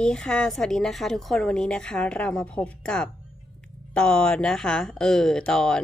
ดีค่ะ สวัสดีนะคะทุกคนวันนี้นะคะเรามาพบกับตอนนะคะ เออ ตอน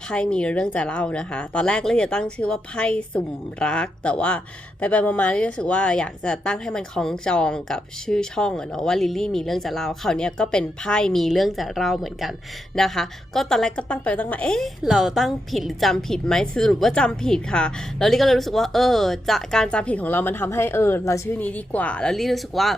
ไพ่มีเรื่องจะเล่านะคะ ตอนแรกเลยจะตั้งชื่อว่าไพ่สุ่มรัก แต่ว่าไปไปมาๆรู้สึกว่าอยากจะตั้งให้มันคล้องจองกับชื่อช่องอะเนาะว่าลิลลี่มีเรื่องจะเล่าคราวเนี้ยก็เป็นไพ่มีเรื่องจะเล่าเหมือนกันนะคะ ก็ตอนแรกก็ตั้งไปตั้งมา เอ๊ะ เราตั้งผิดหรือจำผิดไหมสรุปว่าจำผิดค่ะ แล้วลี่ก็เลยรู้สึกว่า เออ จะการจำผิดของเรามันทำให้เออ เราชื่อนี้ดีกว่า แล้วลี่รู้สึกว่า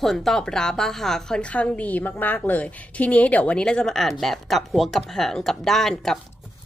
ผลตอบรับอะค่ะค่อนข้างดีมากๆเลย ทีนี้เดี๋ยววันนี้เราจะมาอ่านแบบกับหัวกับหางกับด้านกับ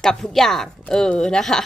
กับทุกอย่าง เออนะคะ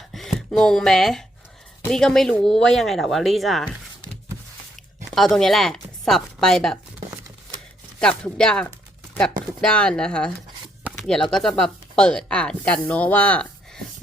งงไหมลี่ก็ไม่รู้ว่ายังไงแต่ว่าลี่จะ เอาตรงนี้แหละ สับไปแบบ กับทุกอย่างกับทุกด้านนะคะ เดี๋ยวเราก็จะมาเปิดอ่านกันเนาะว่า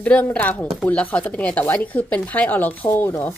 เรื่องราวของคุณแล้วเขาจะเป็นยังไงแต่ว่านี่คือเป็นไพ่ Oracle เนาะ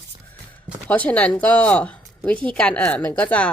เพราะฉะนั้นก็วิธีการอ่านมันก็จะ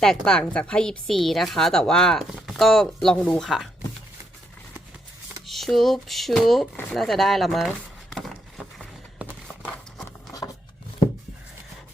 แตกต่างจากไพ่ยิปซีนะคะ แต่ว่าก็ลองดูค่ะ ชุบชุบน่าจะได้ละมั้ง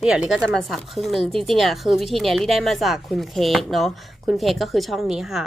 เดี๋ยวลิก็จะมาสับครึ่งหนึ่งจริงๆอะคือวิธีเนี้ยลิได้มาจากคุณเค้กเนาะคุณเค้กก็คือช่องนี้ค่ะ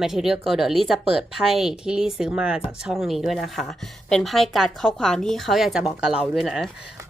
Material Girl เดี๋ยวลี่จะเปิดไพ่ที่ลี่ซื้อมาจากช่องนี้ด้วยนะคะ เป็นไพ่การ์ดข้อความที่เขาอยากจะบอกกับเราด้วยนะ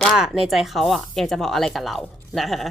ว่าในใจเขาอะอยากจะบอกอะไรกับเรานะคะ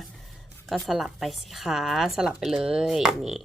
ก็สลับไปสิคะสลับไปเลยนี่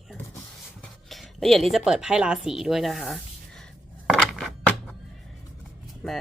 แล้วเดี๋ยวลี่จะเปิดไพ่ราศีด้วยนะคะ มา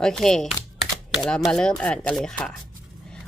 โอเค เดี๋ยวเรามาเริ่มอ่านกันเลยค่ะ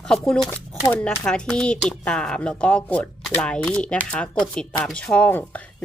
ขอบคุณทุกคนนะคะที่ติดตามแล้วก็กดไลค์นะคะ กดติดตามช่อง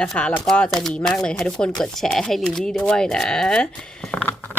นะคะ แล้วก็จะดีมากเลยถ้าทุกคนกดแชร์ให้ลิลลี่ด้วยนะ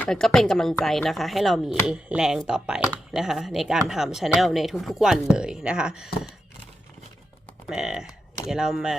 มันก็เป็นกำลังใจนะคะ ให้เรามีแรงต่อไปนะคะ ในการทำชาแนลในทุกๆวันเลยนะคะมาเดี๋ยวเรามา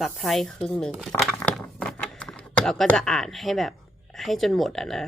ซับไพ่ครึ่งหนึ่ง เราก็จะอ่านให้แบบให้จนหมดอะนะ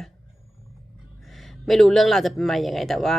ไม่รู้เรื่องเราจะเป็นมาอย่างไง แต่ว่า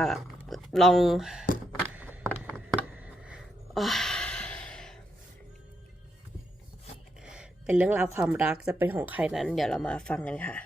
ลองเป็นเรื่องราวความรักจะเป็นของใครนั้น เดี๋ยวเรามาฟังกันค่ะ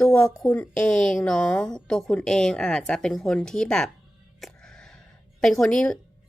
ตัวคุณเองเนาะตัวคุณเองอาจจะเป็นคนที่แบบ เป็นคนที่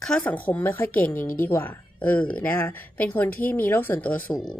เข้าสังคมไม่ค่อยเก่งอย่างนี้ดีกว่า เออนะคะเป็นคนที่มีโลกส่วนตัวสูง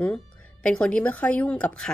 เป็นคนที่ไม่ค่อยยุ่งกับใคร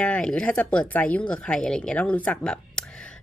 ง่าย ๆ หรือถ้าจะเปิดใจยุ่งกับใครอะไรเงี้ยต้องรู้จักแบบ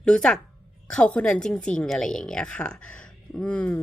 รู้จักเขาคนนั้นจริง ๆ อะไรอย่างเงี้ยค่ะ อืม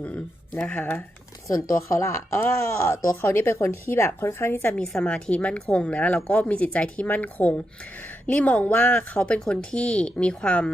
นะคะ ส่วนตัวเขาล่ะอ้อตัวเขานี่เป็นคนที่แบบค่อนข้างที่จะมีสมาธิมั่นคงนะ แล้วก็มีจิตใจที่มั่นคงลี่มองว่าเขาเป็นคนที่มีความ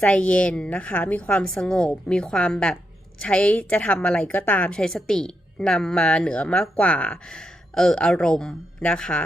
ใจเย็นนะคะ มีความสงบ มีความแบบใช้จะทำอะไรก็ตามใช้สติ นำมาเหนือมากกว่าเอออารมณ์นะคะ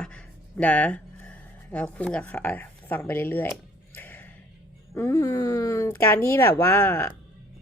นะแล้วคุณกับค่ะฟังไปเรื่อยๆการที่แบบว่า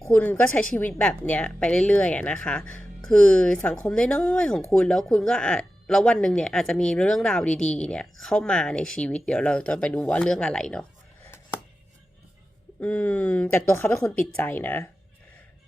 คุณก็ใช้ชีวิตแบบเนี้ยไปเรื่อยๆนะคะ คือสังคมน้อยๆของคุณแล้วคุณก็อาจแล้ววันหนึ่งเนี่ยอาจจะมีเรื่องราวดีๆ เนี่ย เข้ามาในชีวิตเดี๋ยวเราจะไปดูว่าเรื่องอะไรเนาะอืม แต่ตัวเขาเป็นคนปิดใจนะ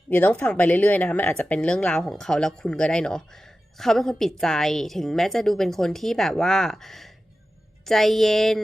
เดี๋ยวต้องฟังไปเรื่อยๆนะคะมันอาจจะเป็นเรื่องราวของเขาแล้วคุณก็ได้เนาะเขาเป็นคนปิดใจถึงแม้จะดูเป็นคนที่แบบว่า ใจเย็น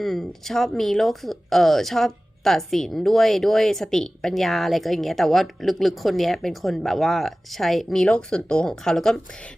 ชอบมีโลกเออชอบตัดสินด้วยด้วยสติปัญญาอะไรก็อย่างเงี้ย แต่ว่าลึกๆคนเนี้ยเป็นคนแบบว่าใช้มีโลกส่วนตัวของเขา แล้วก็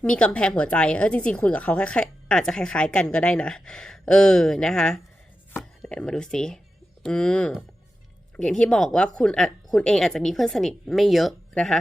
มีกำแพงหัวใจเออจริง ๆ คุณกับเขาคล้ายๆอาจจะคล้าย ๆ กันก็ได้นะ เออนะคะมาดูสิอืมอย่างที่บอกว่าคุณอคุณเองอาจจะมีเพื่อนสนิทไม่เยอะ นะคะ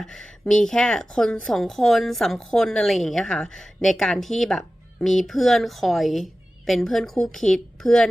มีแค่คนสองคนสามคนอะไรอย่างเงี้ยค่ะ ในการที่แบบมีเพื่อนคอยเป็นเพื่อนคู่คิดเพื่อน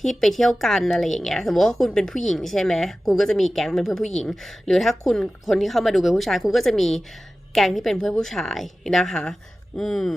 ที่ไปเที่ยวกันอะไรอย่างเงี้ยสมมติว่าคุณเป็นผู้หญิงใช่ไหมคุณก็จะมีแก๊งเป็นเพื่อนผู้หญิง หรือถ้าคุณคนที่เข้ามาดูเป็นผู้ชาย คุณก็จะมีแก๊งที่เป็นเพื่อนผู้ชายนะคะ อืม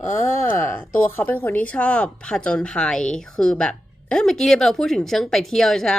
เออตัวเขาเป็นคนที่ชอบผจญภัยคือแบบ เอ้ยเมื่อกี้เราพูดถึงเชิงไปเที่ยวใช่ไหม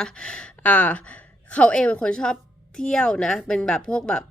อ่าเขาเองเป็นคนชอบ เที่ยวนะ เป็นแบบพวกแบบ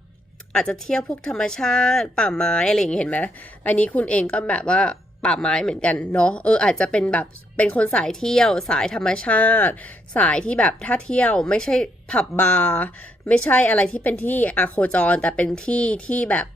อาจจะเที่ยวพวกธรรมชาติ ป่าไม้อะไรอย่างเงี้ยเห็นไหมอันนี้คุณเองก็แบบว่าป่าไม้เหมือนกันเนาะเอออาจจะเป็นแบบเป็นคนสายเที่ยว สายธรรมชาติ สายที่แบบถ้าเที่ยวไม่ใช่ผับบาร์ไม่ใช่อะไรที่เป็นที่อาโคจร แต่เป็นที่ที่แบบ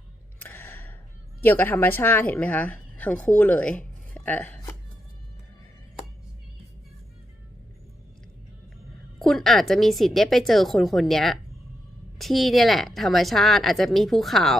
เกี่ยวกับธรรมชาติเห็นไหมคะ ทั้งคู่เลยอะคุณอาจจะมีสิทธิ์ได้ไปเจอคนคนเนี้ย ที่เนี่ยแหละ ธรรมชาติอาจจะมีภูเขา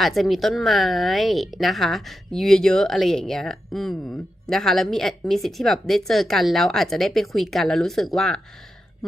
อาจจะมีต้นไม้นะคะเยอะๆอะไรอย่างเงี้ย อืมนะคะ แล้วมีมีสิทธิ์ที่แบบได้เจอกันแล้วอาจจะได้ไปคุยกันแล้วรู้สึกว่า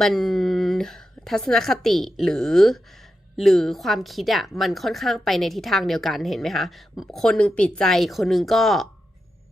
มันทัศนคติหรือหรือความคิดอะ่ะมันค่อนข้างไปในทิศทางเดียวกันเห็นไหมคะ คนหนึงปิดใจคนหนึงก็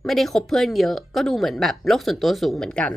ไม่ได้คบเพื่อนเยอะ ก็ดูเหมือนแบบโลกส่วนตัวสูงเหมือนกัน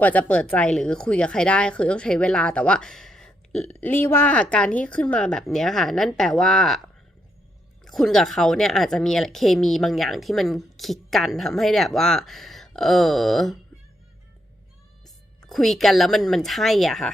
กว่าจะเปิดใจหรือคุยกับใครได้ คือต้องใช้เวลาแต่ว่า รีว่าการที่ขึ้นมาแบบเนี้ยค่ะ นั่นแปลว่า คุณกับเขาเนี่ยอาจจะมีเคมีบางอย่างที่มันคลิกกันทำให้แบบว่า เออคุยกันแล้วมันมันใช่อะค่ะ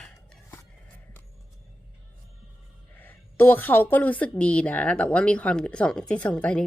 ตัวเขาก็รู้สึกดีนะ แต่ว่ามีความสองจิตสองใจใน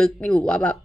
ลึกๆอยู่ว่าแบบ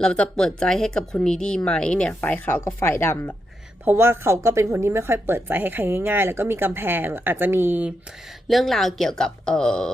เราจะเปิดใจให้กับคนนี้ดีไหมเนี่ย ฝ่ายขาวกับฝ่ายดำอะ เพราะว่าเขาก็เป็นคนที่ไม่ค่อยเปิดใจให้ใครง่าย ๆ แล้วก็มีกำแพงอาจจะมีเรื่องราวเกี่ยวกับเอ่อ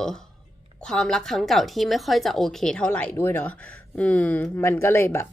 ความรักครั้งเก่าที่ไม่ค่อยจะโอเคเท่าไหร่ด้วยเนาะอืม มันก็เลยแบบ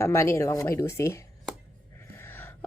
ประมาณนี้ลองไปดูสิ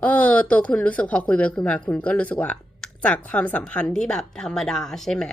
เออตัวคุณรู้สึกพอคุยไปคุยมาคุณก็รู้สึกว่า จากความสัมพันธ์ที่แบบธรรมดาใช่ไหม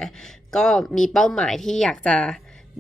ก็มีเป้าหมายที่อยากจะ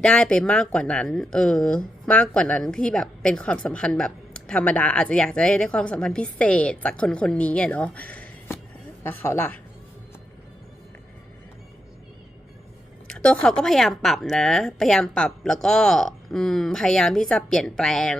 ได้ไปมากกว่านั้น เออ มากกว่านั้นที่แบบเป็นความสัมพันธ์แบบ ธรรมดาอาจจะอยากจะได้ได้ความสัมพันธ์พิเศษจากคนคนนี้เนาะแล้วเขาล่ะ ตัวเขาก็พยายามปรับนะ พยายามปรับแล้วก็พยายามที่จะเปลี่ยนแปลง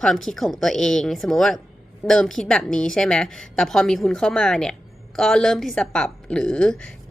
ความคิดของตัวเอง สมมติว่าเดิมคิดแบบนี้ใช่ไหมแต่พอมีคุณเข้ามาเนี่ย ก็เริ่มที่จะปรับหรือ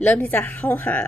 เริ่มที่จะเข้าหา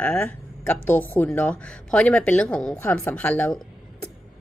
กับตัวคุณเนาะ เพราะนี่มันเป็นเรื่องของความสัมพันธ์แล้ว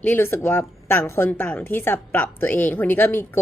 รี่รู้สึกว่าต่างคนต่างที่จะปรับตัวเอง คนนี้ก็มีโก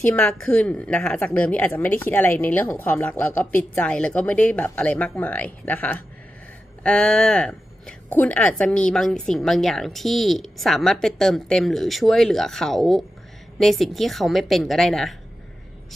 ที่มากขึ้นนะคะ จากเดิมที่อาจจะไม่ได้คิดอะไรในเรื่องของความรักแล้วก็ปิดใจแล้วก็ไม่ได้แบบอะไรมากมายนะคะอ่าคุณอาจจะมีบางสิ่งบางอย่างที่สามารถไปเติมเต็มหรือช่วยเหลือเขา ในสิ่งที่เขาไม่เป็นก็ได้นะ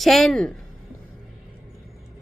เช่น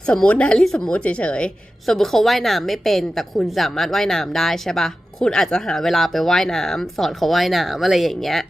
สมมตินะรีสมมติเฉยๆ สมมติเขาว่ายน้ำไม่เป็น แต่คุณสามารถว่ายน้ำได้ใช่ปะคุณอาจจะหาเวลาไปว่ายน้ำสอนเขาว่ายน้ำอะไรอย่างเงี้ย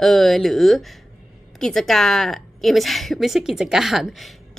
เออ หรือกิจการเอ้ยไม่ใช่ไม่ใช่กิจการ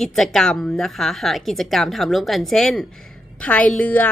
กิจกรรมนะคะ หากิจกรรมทำร่วมกันเช่นพายเรือ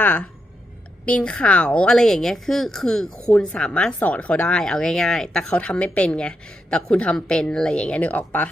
ปีนเขาอะไรอย่างเงี้ยคือคือคุณสามารถสอนเขาได้เอาง่าย ๆ แต่เขาทำไม่เป็นไงแต่คุณทำเป็นอะไรอย่างเงี้ยนึกออกปะ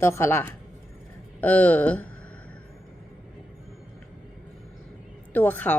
ตัวเขาล่ะ เออ ตัวเขา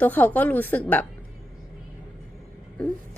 ตัวเขาก็รู้สึกแบบ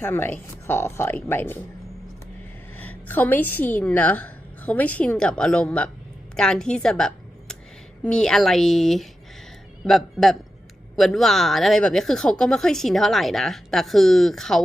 ทำไม ขอขออีกใบหนึ่ง เขาไม่ชินนะ เขาไม่ชินกับอารมณ์แบบ การที่จะแบบมีอะไรแบบแบบหวานหวานอะไรแบบนี้คือเขาก็ไม่ค่อยชินเท่าไหร่นะ แต่คือเขา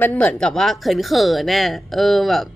มันเหมือนกับว่าเขินเขินน่ะเออแบบ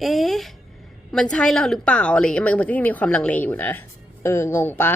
เอ๊ะ มันใช่เราหรือเปล่าอะไรอย่างเงี้ยมันมันก็ยังมีความลังเลอยู่นะ เออ งงปะ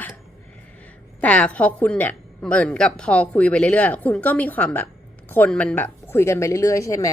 แต่พอคุณเนี่ยเหมือนกับพอคุยไปเรื่อยๆ คุณก็มีความแบบคนมันแบบคุยกันไปเรื่อยๆ ใช่ไหม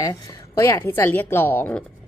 ก็อยากที่จะเรียกร้อง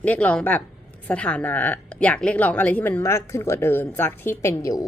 เรียกร้องแบบสถานะ อยากเรียกร้องอะไรที่มันมากขึ้นกว่าเดิมจากที่เป็นอยู่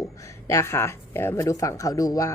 นะคะ เดี๋ยวมาดูฝั่งเขาดูว่า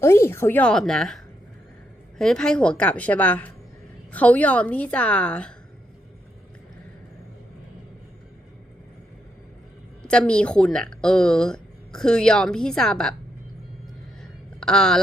เอ้ย เขายอมนะเฮ้ยไพ่หัวกลับใช่ปะเขายอมที่จะ จะมีคุณอะเออ คือยอมที่จะแบบ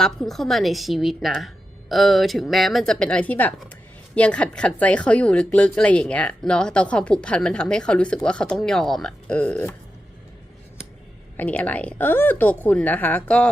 รับคุณเข้ามาในชีวิตนะ เออ ถึงแม้มันจะเป็นอะไรที่แบบ ยังขัดขัดใจเขาอยู่ลึกๆอะไรอย่างเงี้ยเนาะ แต่ความผูกพันมันทำให้เขารู้สึกว่าเขาต้องยอมอะ่ะ เออ อันนี้อะไร เออ ตัวคุณนะคะ ก็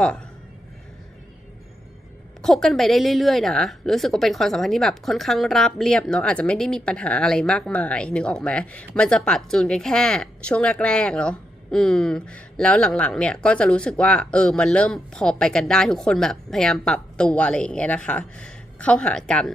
คบกันไปได้เรื่อยๆนะ รู้สึกว่าเป็นความสัมพันธ์ที่แบบค่อนข้างราบเรียบเนาะ อาจจะไม่ได้มีปัญหาอะไรมากมาย นึกออกไหมมันจะปรับจูนกันแค่ช่วงแรกๆเนาะ อืม แล้วหลังๆ เนี่ยก็จะรู้สึกว่า เออ มันเริ่มพอไปกันได้ทุกคนแบบพยายามปรับตัวอะไรอย่างเงี้ยนะคะ เข้าหากัน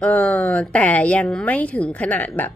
เออแต่ยังไม่ถึงขนาดแบบ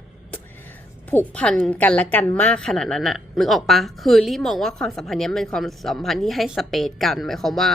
ผูกพันกันและกันมากขนาดนั้นอะนึกออกปะคือรี่มองว่าความสัมพันธ์เนี้ยเป็นความสัมพันธ์ที่ให้สเปซกันหมายความว่า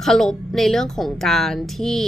เคารพในเรื่องของการที่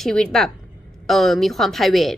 ชีวิตแบบเออมีความ p r i v a t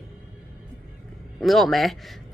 นึกออกไหม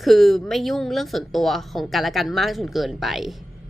คือไม่ยุ่งเรื่องส่วนตัวของกันและกันมากจนเกินไป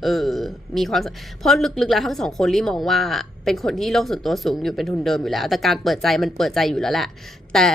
เออ มีความ เพราะลึกๆแล้วทั้งสองคนรี่มองว่า เป็นคนที่โลกส่วนตัวสูงอยู่เป็นทุนเดิมอยู่แล้ว แต่การเปิดใจมันเปิดใจอยู่แล้วแหละ แต่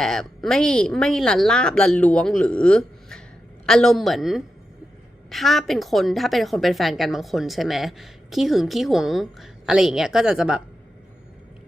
ไม่ไม่ลันลาบลันล้วงหรืออารมณ์เหมือน ถ้าเป็นคนถ้าเป็นคนเป็นแฟนกันบางคนใช่ไหมขี้หึงขี้หวงอะไรอย่างเงี้ย ก็จะจะแบบ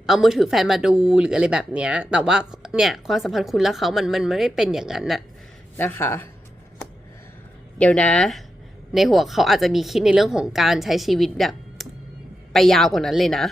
เอามือถือแฟนมาดูหรืออะไรแบบเนี้ย แต่ว่าเนี่ยความสัมพันธ์คุณและเขามันมันไม่ได้เป็นอย่างนั้นน่ะ นะคะ เดี๋ยวนะ ในหัวเขาอาจจะมีคิดในเรื่องของการใช้ชีวิตแบบไปยาวกว่านั้นเลยนะ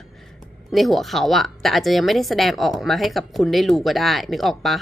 ในหัวเขาอะแต่อาจจะยังไม่ได้แสดงออกมาให้กับคุณได้รู้ก็ได้ นึกออกปะ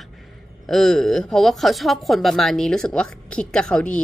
เออ เพราะว่าเขาชอบคนประมาณนี้รู้สึกว่าคลิกกับเขาดี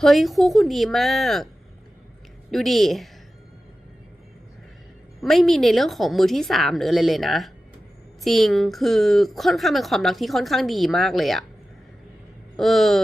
เฮ้ยคู่คุณดีมาก ดูดิไม่มีในเรื่องของมือที่สามหรืออะไรเลยนะ จริงคือค่อนข้างเป็นความรักที่ค่อนข้างดีมากเลยอะ เออ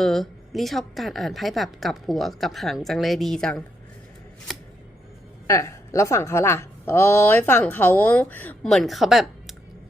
ลี่ชอบการอ่านไพ่แบบกลับหัวกลับหางจังเลยดีจัง อะ แล้วฝั่งเขาล่ะโอ้ยฝั่งเขาเหมือนเขาแบบ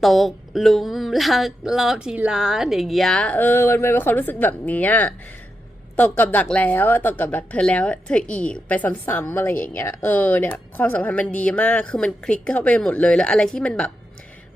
ตกลุมรักรอบที่ร้านอย่างเงี้ยเออ มันเป็นความรู้สึกแบบเนี้ยตกกับดักแล้วตกกับดักเธอแล้ว เธออีกไปซ้ำๆอะไรอย่างเงี้ยเออเนี่ยความสัมพันธ์มันดีมากคือมันคลิกเข้าไปหมดเลยแล้วอะไรที่มันแบบ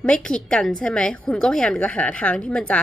ไม่คลิกกันใช่ไหม คุณก็พยายามจะหาทางที่มันจะ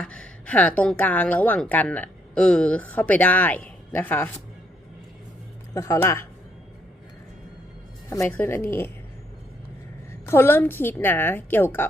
หาตรงกลางระหว่างกันอะ เออเข้าไปได้นะคะแล้วเขาล่ะทำไมขึ้นอันนี้ เขาเริ่มคิดนะ เกี่ยวกับ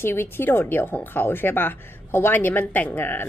ชีวิตที่โดดเดี่ยวของเขาใช่ปะเพราะว่าอันนี้มันแต่งงาน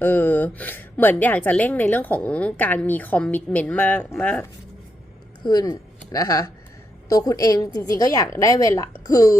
เออ เหมือนอยากจะเร่งในเรื่องของการมีคอมมิชเมนต์มากมากขึ้นนะคะ ตัวคุณเองจริงๆก็อยากได้เวลา คือ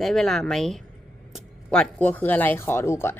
ได้เวลาไหม หวัดกลัวคืออะไรขอดูก่อน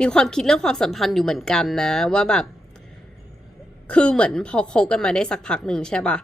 มีความคิดเรื่องความสัมพันธ์อยู่เหมือนกันนะ ว่าแบบ คือเหมือนพอคบกันมาได้สักพักหนึ่งใช่ปะ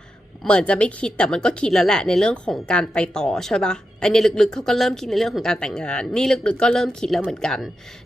เหมือนจะไม่คิดแต่มันก็คิดแล้วแหละในเรื่องของการไปต่อใช่ปะอันนี้ลึกๆเขาก็เริ่มคิดในเรื่องของการแต่งงาน นี่ลึกๆก็เริ่มคิดแล้วเหมือนกัน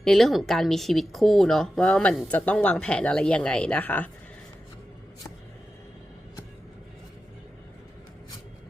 ในเรื่องของการมีชีวิตคู่เนาะว่ามันจะต้องวางแผนอะไรยังไงนะคะ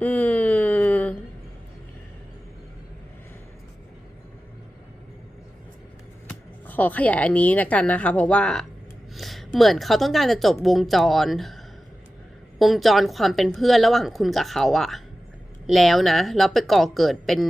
อืม อขยายอันนี้นะกันนะคะ เพราะว่าเหมือนเขาต้องการจะจบวงจร วงจรความเป็นเพื่อนระหว่างคุณกับเขาอะแล้วนะแล้วไปก่อเกิดเป็น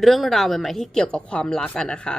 เรื่องราวใหม่ๆที่เกี่ยวกับความรักอะนะคะ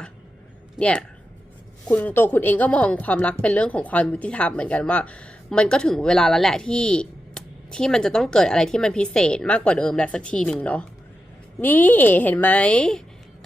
เนี่ยคุณตัวคุณเองก็มองความรักเป็นเรื่องของความยุติธรรมเหมือนกันว่า มันก็ถึงเวลาแล้วแหละที่ที่มันจะต้องเกิดอะไรที่มันพิเศษมากกว่าเดิมแล้วสักทีหนึ่งเนาะนี่เห็นไหม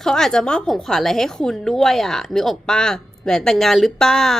เขาอาจจะมอบของขวัญอะไรให้คุณด้วยอะ่ะนึกออกป้าแหวนแต่งงานหรือเปล่า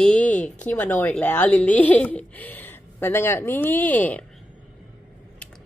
ดิขี้มโนอีกแล้วลิลลี่แหวนแต่งงานนี่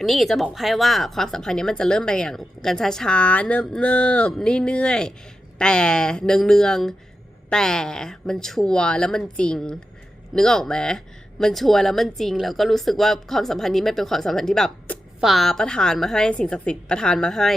นี่จะบอกให้ว่าความสัมพันธ์นี้มันจะเริ่มไปอย่างกันช้าๆ เนิบเนิบเนื่อยๆแต่เนืองเนืองๆแต่มันชัวร์แล้วมันจริง นึกออกไหมมันชัวร์แล้วมันจริง แล้วก็รู้สึกว่าความสัมพันธ์นี้ไมันเป็นความสัมพันธ์ที่แบบ ฟ้าประทานมาให้สิ่งศักดิ์สิทธิ์ประทานมาให้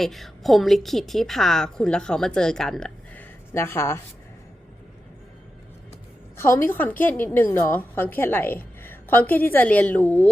พรมลิขิตที่พาคุณและเขามาเจอกันนะคะเขามีความเครียดนิดนึงเนาะความเครียดอะไรความเครียดที่จะเรียนรู้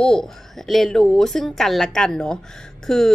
เรียนรู้ซึ่งกันและกันเนาะคือ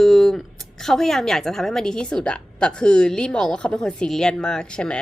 เขาพยายามอยากจะทำให้มันดีที่สุดอะแต่คือรี่มองว่าเขาเป็นคนซีเรียสมากใช่ไหม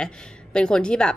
เป็นคนที่แบบ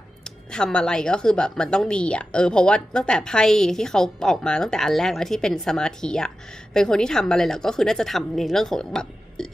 ทำอะไรก็คือแบบมันต้องดีอะเออเพราะว่าตั้งแต่ไพ่ที่เขาออกมาตั้งแต่อันแรกแล้วที่เป็นสมาธิอะเป็นคนที่ทำอะไรแล้วก็คือน่าจะทำในเรื่องของแบบ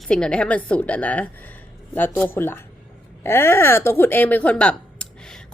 สิ่งเหล่านี้ให้มันสุดอะนะ แล้วตัวคุณล่ะอ่าตัวคุณเองเป็นคนแบบ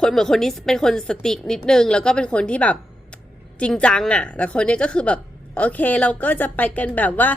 คนเหมือนคนนี้เป็นคนสติกนิดนึง แล้วก็เป็นคนที่แบบจริงจังอะแต่คนนี้ก็คือแบบโอเคเราก็จะไปกันแบบว่า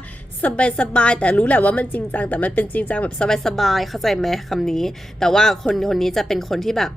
สบายๆแต่รู้แหละว่ามันจริงจังแต่มันเป็นจริงจังแบบสบายๆเข้าใจไหมคำนี้ แต่ว่าคนคนนี้จะเป็นคนที่แบบ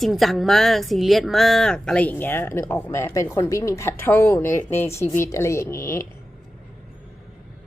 จริงจังมากซีเรียสมากอะไรอย่างเงี้ยนึกออกไหมเป็นคนที่มีแพทเทิลในในชีวิตอะไรอย่างนี้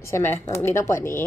ใช่ไหมต้องนี่ต้องเปิดนี้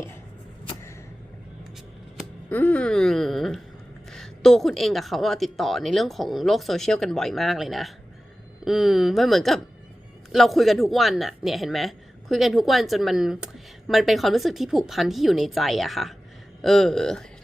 อืม ตัวคุณเองกับเขาติดต่อในเรื่องของโลกโซเชียลกันบ่อยมากเลยนะ อืมมันเหมือนกับเราคุยกันทุกวันอะเนี่ยเห็นไหมคุยกันทุกวันจนมันมันเป็นความรู้สึกที่ผูกพันที่อยู่ในใจอะค่ะ เออ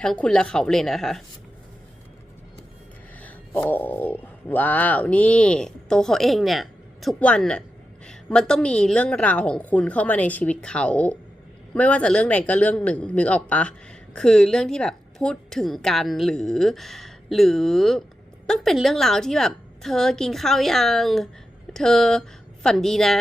ทั้งคุณและเขาเลยนะคะ โอ้ว้าว นี่ ตัวเขาเองเนี่ย ทุกวันน่ะ มันต้องมีเรื่องราวของคุณเข้ามาในชีวิตเขา ไม่ว่าจะเรื่องใดก็เรื่องหนึ่งนึกออกปะคือเรื่องที่แบบพูดถึงกันหรือ หรือต้องเป็นเรื่องราวที่แบบ เธอกินข้าวยัง เธอฝันดีนะ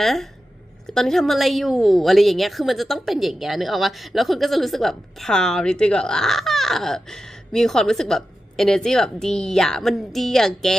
ตอนนี้ทำอะไรอยู่อะไรอย่างเงี้ย คือมันจะต้องเป็นอย่างเงี้ยนึกออกว่าแล้วคุณก็จะรู้สึกแบบพราวนิดนึงแบบมีความรู้สึกแบบ energy แบบดีอะมันดีอะแก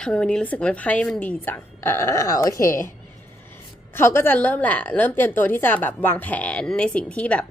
ทำไมวันนี้รู้สึกว่าไพ่มันดีจังอ่าโอเคเขาก็จะเริ่มแหละ เริ่มเตรียมตัวที่จะแบบวางแผนในสิ่งที่แบบ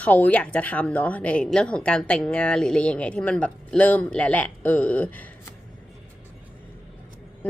เขาอยากจะทำเนาะในเรื่องของการแต่งงานหรืออะไรยังไงที่มันแบบเริ่มแล้วแหละ เออ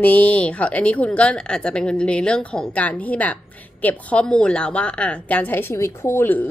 นี่เขาอันนี้คุณก็อาจจะเป็นในเรื่องของการที่แบบ เก็บข้อมูลแล้วว่า อะการใช้ชีวิตคู่หรือ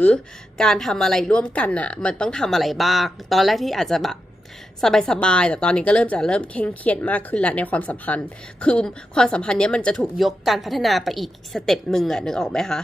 การทำอะไรร่วมกันอะ มันต้องทำอะไรบ้าง ตอนแรกที่อาจจะแบบ สบายๆแต่ตอนนี้ก็เริ่มจะเริ่มเคร่งเครียดมากขึ้นแล้วในความสัมพันธ์ คือความสัมพันธ์นี้มันจะถูกยกการพัฒนาไปอีกสเต็ปหนึ่งอะนึกออกไหมคะ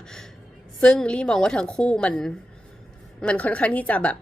ซึ่งลี่มองว่าทั้งคู่มัน มันค่อนข้างที่จะแบบ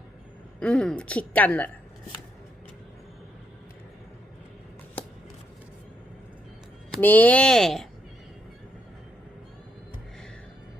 อืมคลิกกันอะนี่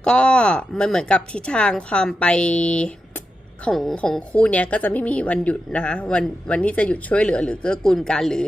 ก็มันเหมือนกับทิศทางความไป ของของคู่เนี้ยก็จะไม่มีวันหยุดนะคะวันวันที่จะหยุดช่วยเหลือหรือเกื้อกูลกันหรือ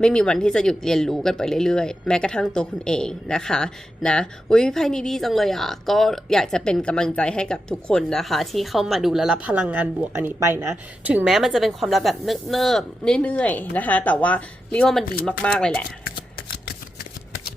ไม่มีวันที่จะหยุดเรียนรู้กันไปเรื่อยๆ แม้กระทั่งตัวคุณเองนะคะนะอุ้ยไพ่นี้ดีจังเลยอะก็อยากจะเป็นกำลังใจให้กับทุกคนนะคะ ที่เข้ามาดูและรับพลังงานบวกอันนี้ไปนะถึงแม้มันจะเป็นความรักแบบเนิบๆเนื่อยๆนะคะ แต่ว่าเรียกว่ามันดีมากๆเลยแหละ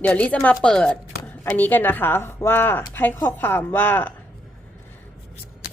เดี๋ยวลี่จะมาเปิดอันนี้กันนะคะ ว่าไพ่ข้อความว่า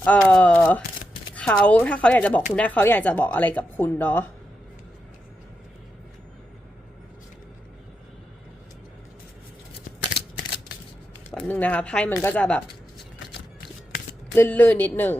เออ เขาถ้าเขาอยากจะบอกคุณได้เขาอยากจะบอกอะไรกับคุณเนาะแป๊บนึงนะคะไพ่มันก็จะแบบลื่นๆนิดหนึ่ง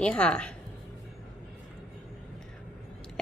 นี่ค่ะ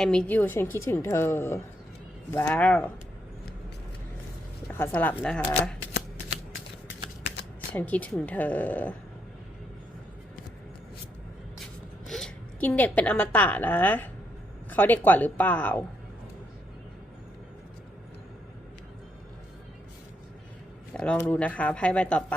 I miss you ฉันคิดถึงเธอ ว้าว ขอสลับนะคะ ฉันคิดถึงเธอ กินเด็กเป็นอมตะนะ เขาเด็กกว่าหรือเปล่า เดี๋ยวลองดูนะคะไพ่ใบต่อไป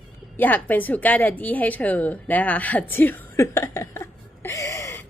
เอยากเป็นชูการ์ดดดี้ให้เธอนะคะฮัตชิวด้ว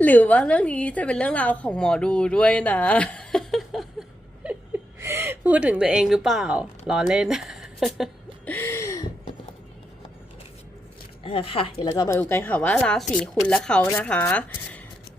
หรือว่าเรื่องนี้จะเป็นเรื่องราวของหมอดูด้วยนะ พูดถึงตัวเองหรือเปล่าล้อเล่นอะค่ะ เดี๋ยวเราจะมาดูกันค่ะว่าราศีคุณและเขานะคะ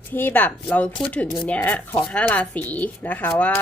ที่แบบเราพูดถึงอยู่เนี้ยของห้าราศีนะคะว่า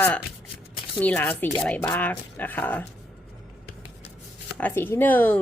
มีราศีอะไรบ้างนะคะ ราศีที่หนึ่ง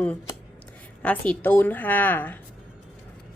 ราศีตุลค่ะ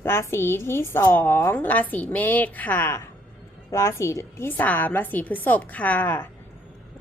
ราศีที่สองราศีเมษค่ะ ราศีที่สามราศีพฤษภค่ะ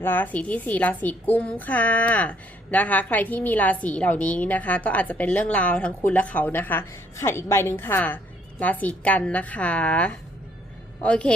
ราศีที่สี่ราศีกุมค่ะนะคะ ใครที่มีราศีเหล่านี้นะคะ ก็อาจจะเป็นเรื่องราวทั้งคุณและเขานะคะขาดอีกใบหนึ่งค่ะ ราศีกันนะคะ โอเค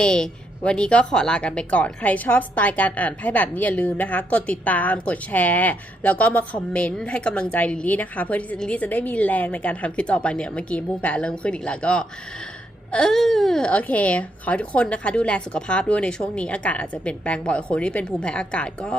วันนี้ก็ขอลากันไปก่อน ใครชอบสไตล์การอ่านไพ่แบบนี้อย่าลืมนะคะ กดติดตาม กดแชร์ แล้วก็มาคอมเมนต์ให้กำลังใจลิลลี่นะคะ เพื่อที่ลิลลี่จะได้มีแรงในการทำคลิปต่อไปเนี่ย เมื่อกี้ผู้แพ้เริ่มขึ้นอีกแล้วก็ เออโอเค ขอให้ทุกคนนะคะ ดูแลสุขภาพด้วยในช่วงนี้อากาศอาจจะเปลี่ยนแปลงบ่อยคนที่เป็นภูมิแพ้อากาศก็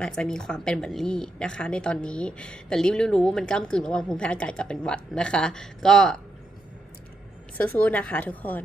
อาจจะมีความเป็นเหมือนลี่นะคะ ในตอนนี้แต่ลี่รู้มันก้ากึ่งระหว่างภูมิแพ้อากาศกับเป็นหวัดนะคะ ก็สู้ๆนะคะทุกคน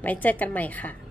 ไว้เจอกันใหม่ค่ะ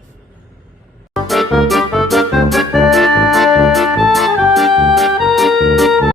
Thank you.